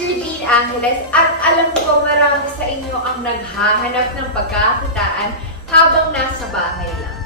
Mr. Dean Angeles at alam ko marami sa inyo ang naghahanap ng pagkakitaan habang nasa bahay lang.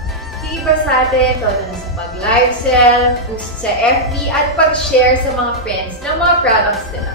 Iba sa atin, todo sa pag-live sell, post sa FB, at pag-share sa mga friends ng mga products nila.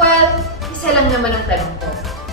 Well, isa lang naman ang tanong ko.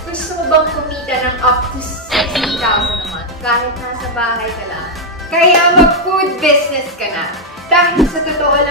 Gusto mo bang kumita ng up to 60,000 a month kahit nasa bahay ka lang? Kaya mag-food business ka na. Dahil sa totoo lang,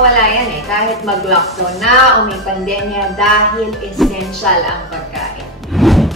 mawawala yan eh. Kahit mag-lockdown na o may pandemya dahil essential ang pagkain.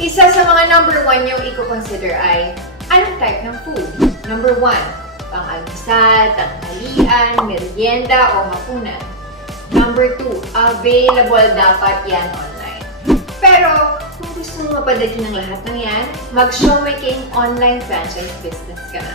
Isa sa mga number one yung i-consider ay anong type ng food? Number one, pang-almusal, tanghalian, merienda o hapunan. Number two, available dapat yan online. Pero kung gusto mo mapadali ng lahat ng yan, mag-showmaking online franchise business ka na.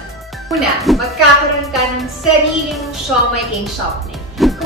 Una, magkakaroon ka ng sarili mong showmaking shop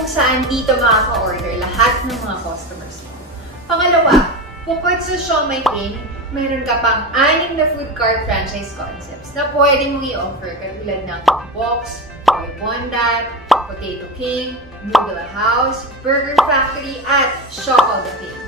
kung saan dito makaka-order lahat ng mga customers mo. Pangalawa, bukod sa showmaking, meron ka pang anim na food cart franchise concepts na pwede mong i-offer katulad ng Box, Boy Bondat, Potato King, Noodle House, Burger Factory, at Choco the King.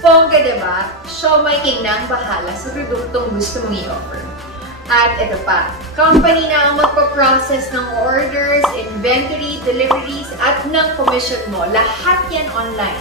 Pongga, diba? Showmaking na ang bahala sa produktong gusto mong i-offer. At ito pa, company na ang magpa-process ng orders, deliveries, at ng commission mo. Lahat yan online.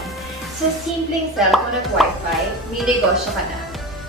Sa simpleng cellphone at wifi, may negosyo ka na.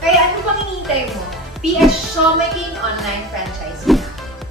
Kaya ano pang hinihintay mo? A showmaking online franchise na.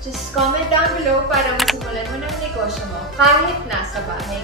Just comment down below para masimulan mo ng negosyo mo kahit nasa bahay.